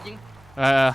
ดยิงเออ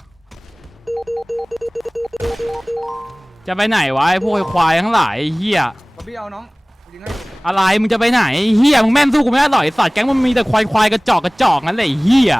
จะไปไหนวะไอ้พวกไอ้ควายทั้งหลายไอ้เฮียบอบบี้เอาน้องยิงให้อยู่อะไรมึงจะไปไหนไอ้เฮียมึงแม่นสู้กูไม่ได้หรอกไอ้สัตว์แก๊งมันมีแต่ควายควายกระจอกกระจอกนั่นแหละไอ้เฮีย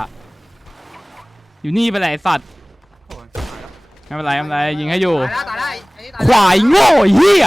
อยู่นี่ไปไหนไอ้สัตว์โอ้ยหายแล้วไม่เป็นไรไม่เป็นไรยิงให้อยู่ ตายแล้วตายได้อันนี้ตายควายโง่ไอ้เฮีย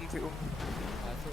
ยิงสิอุ้ม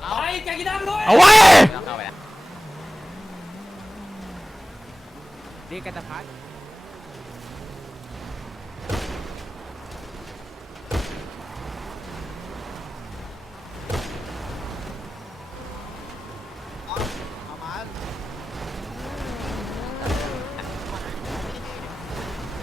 เอาไอ้แกกินน้ำด้วยเอาไว้เข้าไปแล้ว ดีกันตะพัด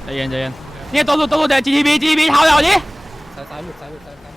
ใจเย็นใจเย็นเนี่ยตัวหลุดตัวหลุดแต่ GTB GTB เท้าเราดิซ้ายซ้ายหลุดซ้ายหลุดซ้ายซ้าย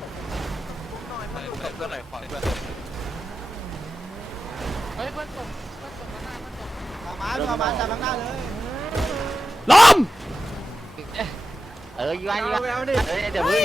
เพื่อนหน่อยขวางหน้าเพื่อนตกมาเอามาจับข้างหน้าเลย ล้มเออยิงไว้ยิงไว้เอ้ยเดี๋ยวมึง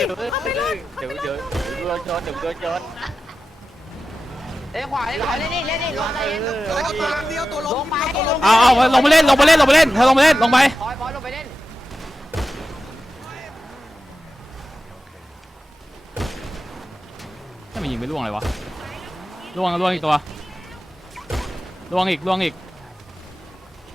เดี๋ยวมึงเดี๋ยวเดี๋ยวเดี๋ยวเดี๋ยวโดนโจรเดี๋ยวโดนโจรเอ้ยขวาเอ้ยขวาเล่นนี่เล่นนี่ลงไปตัวเดียวตัวลลงงไปลงเอาเอาลงไปเล่นลงไปเล่นลงไปเล่นเธอลงไปเล่นลงไปบอยบอยลงไปเล่นถ้ามันยิงไม่ล่วงเลยวะล่วงล่วงอีกตัวล่วงอีกล่วงอีก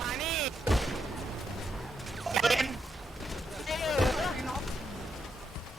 มานี่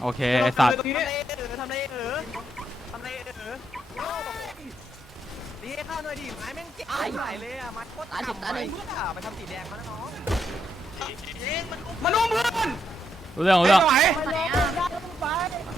โอเคไอสัตว์ ทำไรเออทำไรเออทำไรเออดีเข้าหน่อยดิไม้แม่งเจ๊ใหญ่เลยอะไม้โคตรต่ำเลยเมื่อไปทำสีแดงมาแล้วน้องมันอุ้มเพื่อนรู้เรื่องรู้เรื่องไหวไหนอะ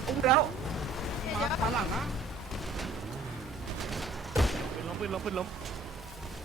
อุ้มแล้วมาหลังนะ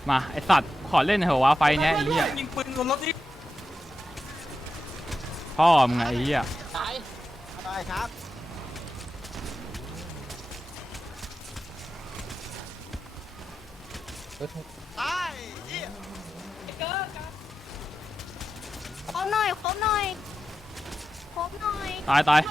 มาไอสัตว์ขอเล่นเถอะวะไฟเนี้ยไอ้เหี้ยยิงปืนบนรถที่พ่อมึงไงไอ้เหี้ยตายได้ ครับเฮ้ยตายครบหน่อยครบหน่อยครบหน่อยตายตาย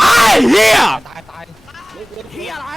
ตายเหี้ยตายตายเฮียอะไร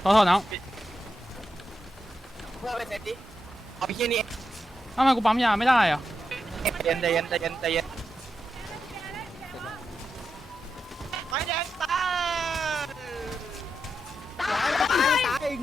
โทษโทษน้องเพื่อไปเซตดิเอาไปเฮียนี่ทำไมกูปั๊มยาไม่ได้อะใจเย็นใจเย็นใจเย็นใจเย็น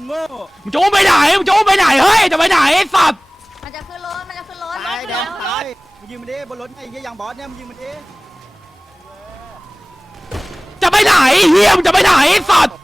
โง่มึงจะอุ้มไปไหนมึงจะอุ้มไปไหนเฮ้ยจะไปไหนไอ้สัตว์มันจะขึ้นรถ มันจะขึ้นรถตายแดเร็งวตายมึงยิงมันดิบนรถไอ้เหี้ยยังบอสเนี่ยมึงยิงมันดิจะไปไหนเฮียมึงจะไปไหนไอ้สัตว์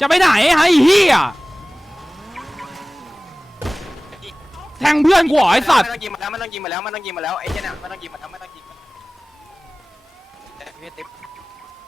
จะไปไหนไอ้เฮียแทงเพื่อนกูเหรอไอ้สัตว์ไม่ต้องยิงมาแล้วไม่ต้องยิงมาแล้วไม่ต้องยิงมาแล้วไอ้เหี้ยน่ะไม่ต้องยิงมาแล้วไม่ต้องยิงพี่ติ๊บ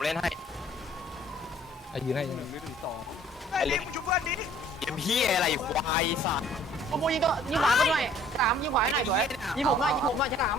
เล่นให้ ไอ้ยืนให้ยืนให้ไอ้เล็กชุบเพื่อนดิเกมพี่อะไรควายสัตว์โอ้โหยิงตัวยิงขวาก็ด้วยสามยิงขวาหน่อยสวยยิงผมหน่อยยิงผมหน่อยฉลาม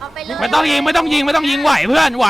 เอาไปเลยไม่ต้องยิงไม่ต้องยิงไม่ต้องยิงไหวเพื่อนไหว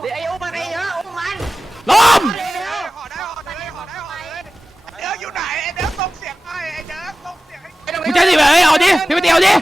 เดี๋ยวไอ้อุ้มมันไอ้เยอะอุ้มมันล้มเดี๋ยวขอได้ขอได้ขอได้ขอได้เดี๋ยวอยู่ไหนไอ้เดี๋ยวส่งเสียงให้ไอ้เดี๋ยวส่งเสียงให้มึงจะดิไปเอาดิพี่ไปเตียวดิ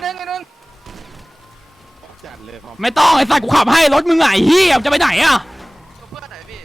ไม่ต้องไอ้สัตว์กูขับให้รถมึงไงเฮียมึงจะไปไหนอะ เพื่อนไหนพี่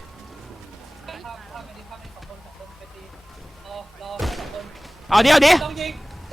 เอาดิเอาดิ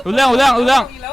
รู้เรื่องรู้เรื่องรู้เรื่องพี่แล้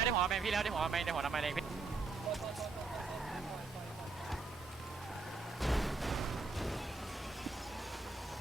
วได้หัวไหมพี่แล้วได้หัวไหมได้หัวทำไมเลยพี่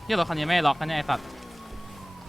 เฮียรถคันนี้ไม่ล็อกกันเนี่ยไอ้สัตว์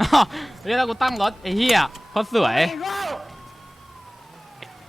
อ้าวเรียกแล้วกูตั้งรถไอ้เฮียโคตรสวย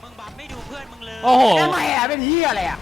มึงบัฟไม่ดูเพื่อนมึงเลยโอ้โห ทำไมอะเป็นเหี้ยอะไรอะ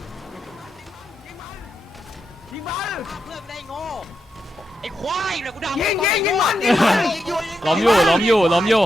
ยิงบอลเพื่อนไม่ได้โง่ ไอ้ควายเนี่ยกูด่ายิงยิงยิงบอลยิงบอลยิงอยู่ล้มอยู่ล้มอยู่ล้มอยู่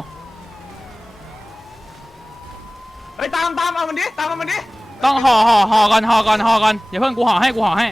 ไปตามตามเอามันดิตามเอามันดิต้องห่อห่อห่อก่อนห่อก่อนห่อก่อนเดี๋ยวเพิ่งกูห่อให้กูห่อให้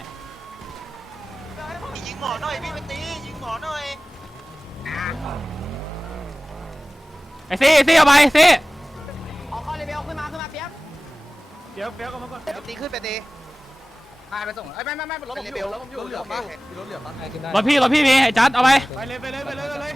ยิงหมอหน่อยพี่ไปตียิงหมอหน่อยไอ้ซี่ซี่เอาไปซี่ออกคอเลเวลขึ้นมาขึ้นมาเปียกเดี๋ยวเฟี้ยวกันมาก่อนตีขึ้นไปตี มาไปส่งไอ้ไม่ไม่ไม่รถผมอยู่รถผมอยู่รถเหลือปะรถเหลือปะให้ขึ้นได้รถพี่รถพี่มีไอ้จัดเอาไปไปเลยไปเลยไปเลยไปเลย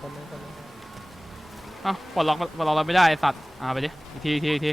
คนนึงคนนึงเอ้าปลดล็อกปลดล็อกเราไม่ได้ไอ้สัตว์อ่าไปดิอีกทีอีกทีอีกที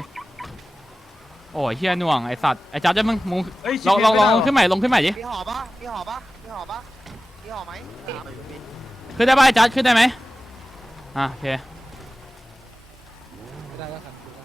โอ้ยเฮียหน่วงไอ้สัตว์ไอ้จัดจะมึงมึงเฮ้ยลองลองลองขึ้นใหม่ลงขึ้นใหม่ดิพี่หอปะพี่หอปะพี่หอปะพี่หอไหมขึ้นได้ป่ะไอ้จัดขึ้นได้ไหมอะโอเค ไม่ได้ก็ขันกูได้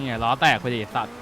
นี่ไงล้อแตกพอดีสัตว์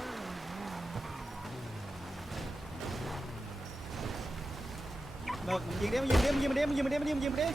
เบิกยิงดิมึงยิงดิมึงยิงมันดิมึงยิงมันดิมึงยิงมันดิมึงยิงมันดิ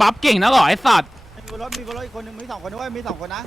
บัฟเก่งนะเหรอไอ้สัตว์มีบนรถมีบนรถอีกคนนึงมีสองคนด้วยมีสองคนนะ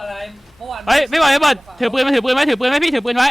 อะไรเมื่อวานเฮ้ยไม่ไหวไม่เบิดถือปืนมาถือปืนไว้ถือปืนไว้พี่ถือปืนไว้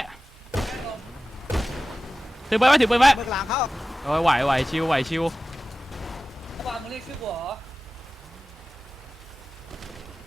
ถือปืนไว้ถือปืนไว้เบิกหลังเข้าโอ้ยไหวไหวชิวไหวชิวเมื่อวานมึงเรียกชื่อกูเหรอ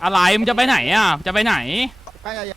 อะไรมึงจะไปไหนอะจะไปไหนไปอย่าอย่า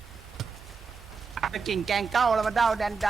ตะกิ่งแกงเก้าแล้วมาเด้าแดนใด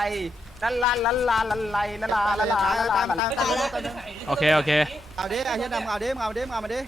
ลันลาลันลาลันไลลันลาลันลาลันลาลันลาไม่ต้องไปไหนโอเคโอเคเอาดิไอ้เหี้ยดำเอาดิมึงเอาดิมึงเอามาดิ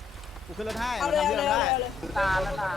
กูขึ้นรถให้เอามึงเลยทำเอาที่เลรยถได้เอาเลยลาลันลา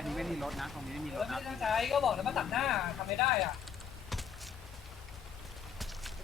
อันนี้ไม่มีรถนะตรงนี้ไม่มีรถไม่นะได้ตั้งใจก็บอกแล้วมาตัดหน้าทำไม่ได้อะ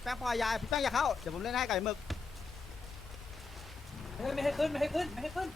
แป้งพอยายพี่แป้งอย่าเข้า เดี๋ยวผมเล่นให้ไก่หมึกไม่ให้ขึ้นไม่ให้ขึ้นไม่ให้ขึ้น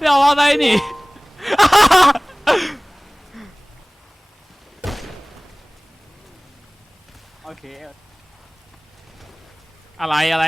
เดี๋ยวเอาอะไรนี่โอเค อะไรอะไร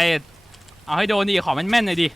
เอาให้โดนดิขอแม่นแม่นๆหน่อยดิ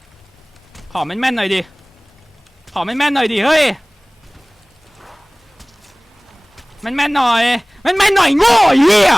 ขอแม่นแม่นๆหน่อยดิขอแม่นแม่นๆหน่อยดิเฮ้ยแม่นแม่นๆหน่อยแม่นแม่นๆหน่อยโง่ไอ้เหี้ย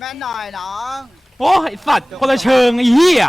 แม่นหน่อยน้องโอ้ยไอ้สัตว์คนละเชิงไอ้เหี้ย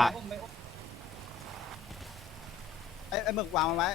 ไอ้ไอ้หมึกวางมันไว้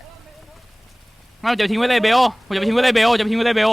ไม่จะทิ้งไว้เลยเบลผมจะไปทิ้งไว้เลยเบลจะไปทิ้งไว้เลยเบล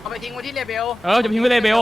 เอาไปทิ้งไว้ที่เลเบลเออจะไปทิ้งไว้เลยเบล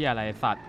เหี้ยอะไรสัตว์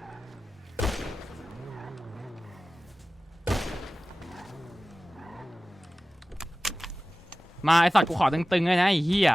มาไอสัตว์กูขอตึงๆเลยนะไอเหี้ย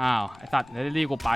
อ้าว ไอสัตว์เดี๋ยวรีบกูไป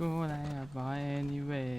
กูอะไรอะบอย anyway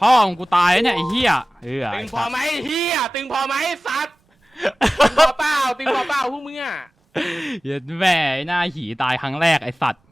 พ่อของกูตายแล้วเนี่ยไอ้เหี้ยเออตึไอ้งพอสัตว์ไหมเฮียตึงพอไหมสัตว์ตึงพอเปล่าตึงพอเปล่าพวกมึงอะ เหี้ย็ดแม่ไอ้หน้าหีตายครั้งแรกไอ้สัตว์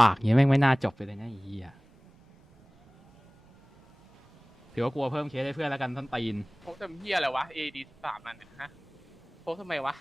ปากเนี้ยแม่งไม่น่าจบไปเลยนะไอ้เหี้ยถือว่ากลัวเพิ่มเคสให้เพื่อนแล้วกันต้นตีนพกทำเฮียอะไรวะ AD สามอันเนี่ยฮะพกทำไมวะ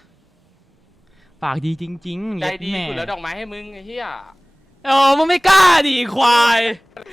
ปากดีจริงๆใจเย็ดดีแม่สุดแล้วดอกไม้ให้มึงไอ้เฮียเออมึงไม่กล้าดิควาย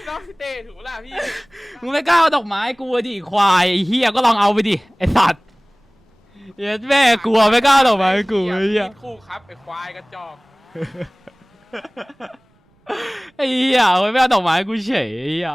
น้องพี่เต้ถูกล่ะพี่ มึงไม่กล้าเอาดอกไม้กูอะดิควายไอ้เหี้ยก็ลองเอาไปดิไอ้สัตว์เย็ดแม่กลัวไม่กล้าเอาดอกไม้กูไอ้เหี้ย มีดคู่ครับไอ้ควายกระจอก ไอ้เหี้ยมันไม่เอาดอกไม้กูเฉยไอ้เหี้ย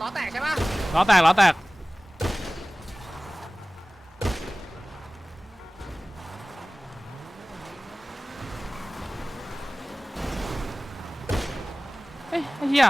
ล้อแตกใช่ปะล้อแตกล้อแตกเอ้ยไอ้เหี้ย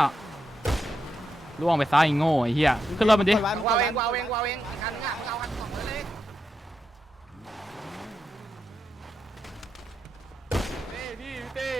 ล่วงไปซ้ายโง่ไอ้เหี้ยขึ้นรถมันดิกดไว้มึงวาวเองวาวเองวาวเองอีกคันนึงอะมึงเอาคันสองคนเลยเต้พี่พี่เต้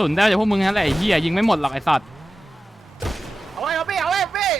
สุนได้จากพวกมึงนั่นแหละไอ้เหี้ยยิงไม่หมดหรอกไอ้สัตว์เอาไว้เอาไปเอาไว้พี่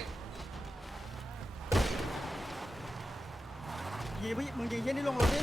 ยิงพี่มึงยิงเย็นนี่ลงรถดิ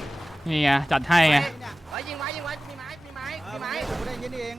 นี่ไงจัดให้ไงเนี่ยเฮ้ยยิงไว้ยิงไว้มีไม้มีไม้เออมีไม้ไม้ผมได้เย็นนี่เอง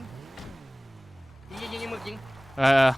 ยิงยิงยิงยิงหมึกยิงเออ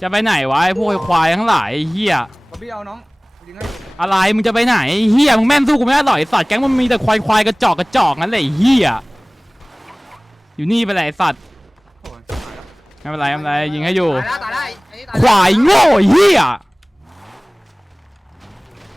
จะไปไหนวะไอ้พวกไอ้ควายทั้งหลายไอ้เหี้ย บอบบี้เอาน้องยิงให้ อะไรมึงจะไปไหนไอ้เหี้ยมึงแม่นสู้กูไม่ได้หรอกไอ้สัตว์แก๊งมันมีแต่ควายควายกระจอกกระจอกนั่นแหละไอ้เหี้ยอยู่นี่ไปแหละไอ้สัตว์โอ้ยไม่เป็นไรไม่เป็นไรยิงให้อยู่ ตายแล้วตายแล้วไอ้นี่ตายควายโง่ไอ้เหี้ย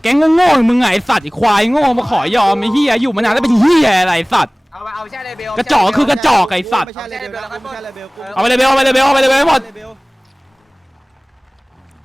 แก๊งโง่ๆมึงไงไอ้สัตว์ไอ้ควายโง่มาขอยอมไอ้เหี้ยอยู่มานานแล้วเป็นเหี้ยอะไรไอ้สัตว์ เอาไปเอาแช่เลเบลกระจอกคือกระจอกไอ้สัตว์ ไม่ใช่เลเบลไม่ใช่เลเบลกูเอาไปเลยเบลเอาไปเลยเบลเอาไปเลยเบลให้หมดเลเบล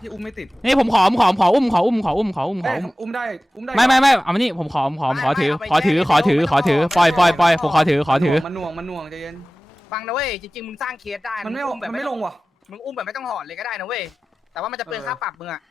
ที่อุ้มไม่ติดนี่ผมขอผมขอผมขออุ้มขออุ้มขออุ้มขออุ้มขอเอ้ยอุ้มอุ้มได้อุ้มได้ไม่ไม่ไม่เอามานี่ผมขอผมขอผมขอถือ ขอถือขอถือขอถือปล่อยปล่อยปล่อยผมขอถือขอถือมันหน่วงมันหน่วงใจเย็นฟังนะเว้ยจริงๆมึงสร้างเคสได้มันไม่อุ้แบบมันไม่ลงว่ะมึงอุ้มแบบไม่ต้องหอดเลยก็ได้นะเว้ยแต่ว่ามันจะเปลืองค่าปรับมึงอะ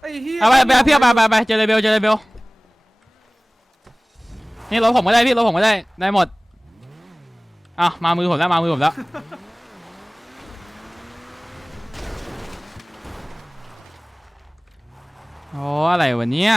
ไอ้เหี้ยเอาไปไปพี่เอาไปไปไปเจอเลยเบลเจอเลยเบลนี่รถผมก็ได้พี่รถผมก็ได้ได้หมดอะมามือผมแล้วมามือผมแล้ว โอ้อะไรวะเนี่ย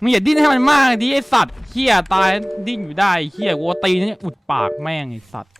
มึงอย่าดิ้นให้มันมากดิไอสัตว์เฮียตายดิ้นอยู่ได้เฮียกูตีนี่อุดปากแม่งไอสัตว์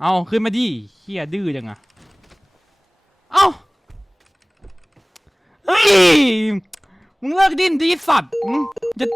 เอาขึ้นมาดิเฮียดื้อจังอะเอ้าเฮ้ยมึงเลิกดิ้นดิสัตว์จะ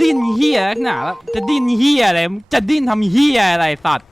ดิ้นเฮียนักหนาแล้วจะดิ้นเฮียอะไรจะดิ้นทำเฮียอะไรสัตว์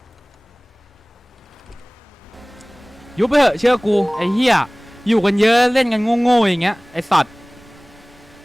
ยุบไปเถอะเชื่อกูไอเฮีย อยู่กันเยอะเล่นกันโง่ๆอย่างเงี้ยไอสัตว์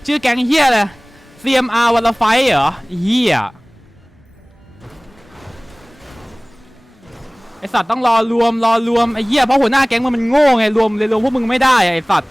ชื่อแก๊งเฮียเลย CMR วันละไฟเหรอเฮียไอสัตว์ต้องรอรวมรอรวมไอเฮียเพราะหัวหน้าแก๊งมันมันโง่ไงรวมเลยรวมพวกมึงไม่ได้ไอสัตว์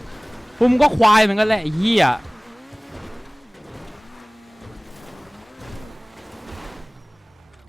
พวกมึงก็ควายเหมือนกันแหละไอเฮีย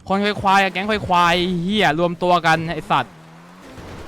คนควายๆกับแก๊งควายๆไอ้เฮียรวมตัวกันไอสัตว์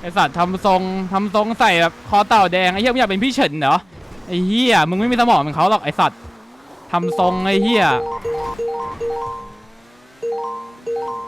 ไอสัตว์ทำทรงทำทรงใส่แบบคอเต่าแดงไอ้เหี้ยมึงอยากเป็นพี่เฉินเหรอไอ้เหี้ยมึงไม่มีสมองเหมือนเขาหรอกไอสัตว์ทำทรงไอ้เหี้ย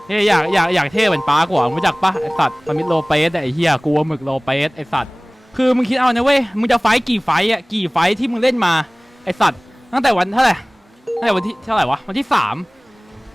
เฮ้ยอยากอยากอยากเท่เหมือนป้ากว่ามึงรู้จักปะไอสัตว์ปามิดโลเปสไอเหี้ยกูว่าหมึกโลเปสไอสัตว์คือมึงคิดเอานะเว้ยมึงจะไฟกี่ไฟท์อะกี่ไฟที่มึงเล่นมาไอสัตว์ตั้งแต่วันเท่าไหร่ตั้งแต่วันที่เท่าไหร่วะวันที่สาม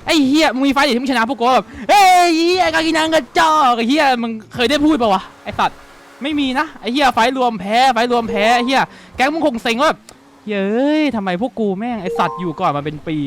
ไอ้เหี้ยมึงมีไฟท์อย่ที่มึงชนะพวกกูแบบเฮ้ยเหี้ยกากินังกระจอกไอ้เหี้ยมึงเคยได้พูดปะวะไอสัตว์ไม่มีนะไอ้เหี้ยไฟท์รวมแพ้ไฟท์รวมแพ้ไอ้เหี้ยแก๊งมึงคงเซ็งว่าแบบเฮ้ยทำไมพวกกูแม่งไอสัตว์อยู่ก่อนมาเป็นปี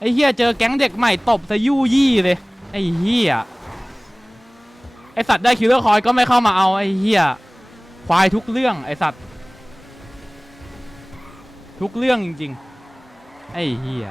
ไอ้เหี้ยเจอแก๊งเด็กใหม่ตบซะยู่ยี่เลยไอ้เหี้ยไอสัตว์ได้คิลเลอร์คอยก็ไม่เข้ามาเอาไอ้เหี้ยควายทุกเรื่องไอสัตว์ทุกเรื่องจริงๆไอ้เหี้ย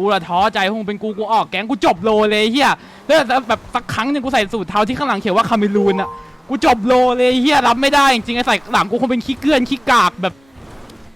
กูละท้อใจพงเป็นกูกูออกแก๊งกูจบโลเลยเฮียแล้วแบบสักครั้งหนึ่งกูใส่สูทเทาที่ข้างหลังเขียนว่าคาเมรูนอะกูจบโลเลยเฮียรับไม่ได้จริงๆไอ้ใส่หลังกูคงเป็นขี้เกลื่อนขี้กากแบบ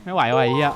ไม่ไหวว่ะไอ้เฮีย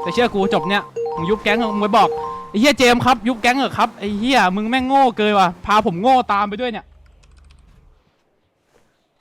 แต่เชื่อกูจบเนี้ยมึงยุบแก๊งมึงไปบอกไอ้เฮียเจมครับยุบแก๊งเหรอะครับไอ้เฮียมึงแม่งโง่เกินว่ะพาผมโง่ตามไปด้วยเนี่ย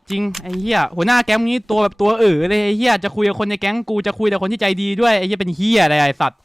จริงไอ้เฮียหัวหน้าแก๊งนี้ตัวแบบตัวเอ๋อเลยไอ้เฮียจะคุยกับคนในแก๊งกูจะคุยแต่คนที่ใจดีด้วยไอ้เฮียเป็นเฮียอะไรไอ้สัตว์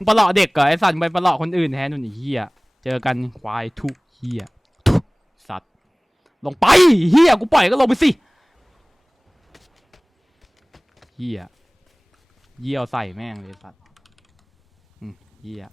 มึงประหลาดเด็กเหรอไอสัตว์มึงไปประหลาดคนอื่นแทนนู่นไอ้เฮียเจอกันควายทุกเฮียทุกสัตว์ลงไปเฮียกูปล่อยก็ลงไปสิเฮียเยี่ยวใส่แม่งเลยสัตว์อืมเฮีย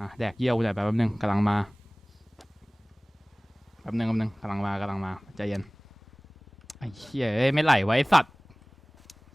อะแดกเยี่ยวกูหน่อยแป๊บนึงกำลังมาแป๊บนึงแป๊บนึงกำลังมากำลังมาใจเย็นไอ้เฮียเอ้ยไม่ไหลไว้สัตว์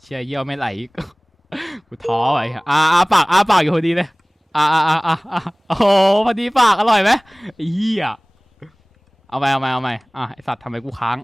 เชี่ยเยี่ยวไม่ไหลอี กูท้อไว้อ่าอาปากอาปากอยู่พอดีเลยอ่าอ่าอ่าอ่าโอ้โหพอดีปากอร่อยไหมอ้เหี้ยเอาไปเอาไปเอาไปอะไอสัตว์ทำไมกูค้าง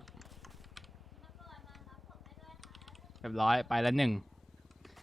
เรียบร้อยไปแล้วหนึ่ง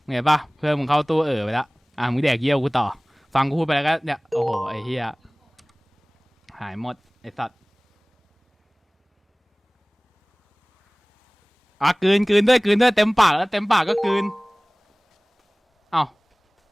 มึงเห็นปะเพื่อนมึงเข้าตู้เอ๋อไปแล้วอะมึงแดกเยี่ยวกูต่อ ฟังกูพูดไปแล้วก็เนี่ยโอ้โหไอเหี้ยหายหมดไอสัตว์อะกืนกืนด้วยกืนด้วยเต็มปากแล้วเต็มปากก็กืน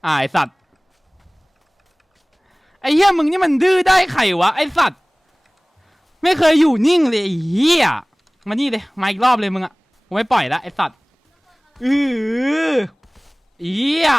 อไอสัตว์ไอเหี้ยมึงนี่มันดื้อได้ไขวะไอสัตว์ไม่เคยอยู่นิ่งเลยไอเหี้ยมานี่เลยมาอีกรอบเลยมึงอะผมไม่ปล่อยละไอสัตว์อือเหี้ย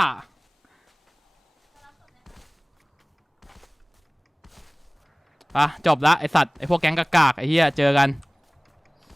ปะจบละไอสัตว์ไอพวกแก๊งกากๆไอเหี้ยเจอกัน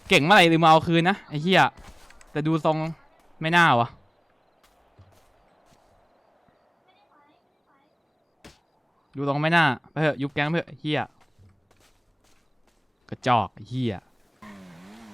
เก่งเมื่อไหร่ลืมมาเอาคืนนะไอเหี้ยแต่ดูทรงไม่น่าว่ะ ดูตรงไม่น่าไปเถอะยุบแก๊งไปเถอะไอ้เฮียกระจอกเฮีย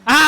อ่า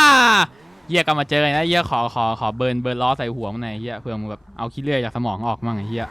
เฮียกลับมาเจอกันนะเฮียขอขอขอเบิร์นเบิร์นล้อใส่หัวมันหน่อยเฮียเพื่อมึงแบบเอาขี้เลื่อยจากสมองออกมั่งไอ้เฮีย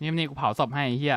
นี่นี่กูเผาศพให้เฮีย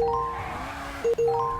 Thank you.